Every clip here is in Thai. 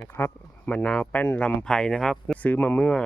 นะครับมะนาวแป้นลำไพนะครับ ซื้อมาเมื่อ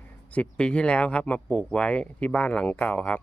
10 ปีที่แล้วครับ มาปลูกไว้ที่บ้านหลังเก่าครับ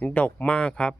นี่ดกมากครับ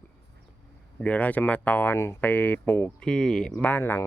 เดี๋ยวเราจะมาตอนไปปลูกที่บ้านหลัง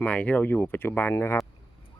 ใหม่ที่เราอยู่ปัจจุบันนะครับ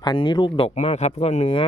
พันธุ์นี้ลูกดกมากครับก็เนื้อ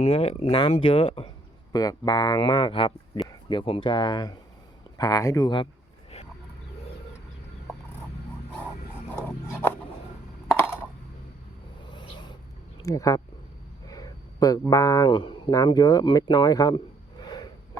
เนื้อน้ำเยอะเปลือกบางมากครับ เดี๋ยวผมจะผ่าให้ดูครับ นะครับ เปลือกบาง น้ำเยอะเม็ดน้อยครับ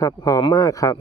ครับหอมมากครับ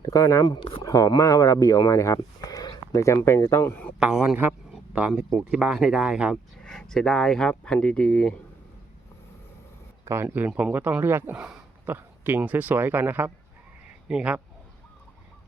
แล้วก็น้ำหอมมากเวลาบีออกมาเนี่ยครับเลยจำเป็นจะต้องตอนครับ ตอนไปปลูกที่บ้านให้ได้ครับ เสียดายครับ พันธุ์ดีๆ ก่อนอื่นผมก็ต้องเลือกกิ่งสวยๆก่อนนะครับ นี่ครับ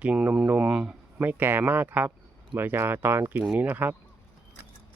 กิ่งนุ่มๆไม่แก่มากครับเดี๋ยวจะตอนกิ่งนี้นะครับ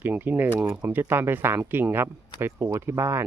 กิ่งที่หนึ่งผมจะตอนไปสามกิ่งครับ ไปปลูกที่บ้าน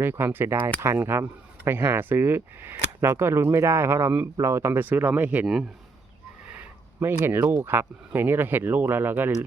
ด้วยความเสียดายพันธุ์ครับ ไปหาซื้อ เราก็ลุ้นไม่ได้ เพราะเราเราตอนไปซื้อเราไม่เห็น ไม่เห็นลูกครับในนี้เราเห็นลูกแล้วเราก็เลย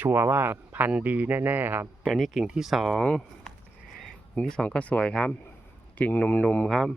ชัวร์ว่าพันธุ์ดีแน่ๆครับ อันนี้กิ่งที่สองกิ่งที่สองก็สวยครับ กิ่งหนุ่มๆครับ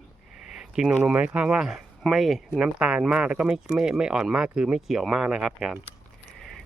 กิ่งหนุ่มๆหมายความว่า ไม่น้ำตาลมากแล้วก็ไม่ไม่ไม่อ่อนมากคือไม่เขียวมากนะครับครับ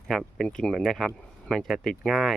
ครับเป็นกิ่งแบบนี้ครับ มันจะติดง่าย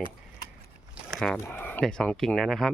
ครับได้สองกิ่งแล้วนะครับ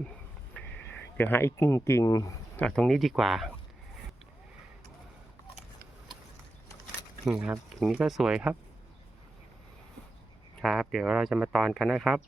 เดี๋ยวหาอีกกิ่งกิ่งตรงนี้ดีกว่านี่ครับกิ่งนี้ก็สวยครับ ครับ เดี๋ยวเราจะมาตอนกันนะครับ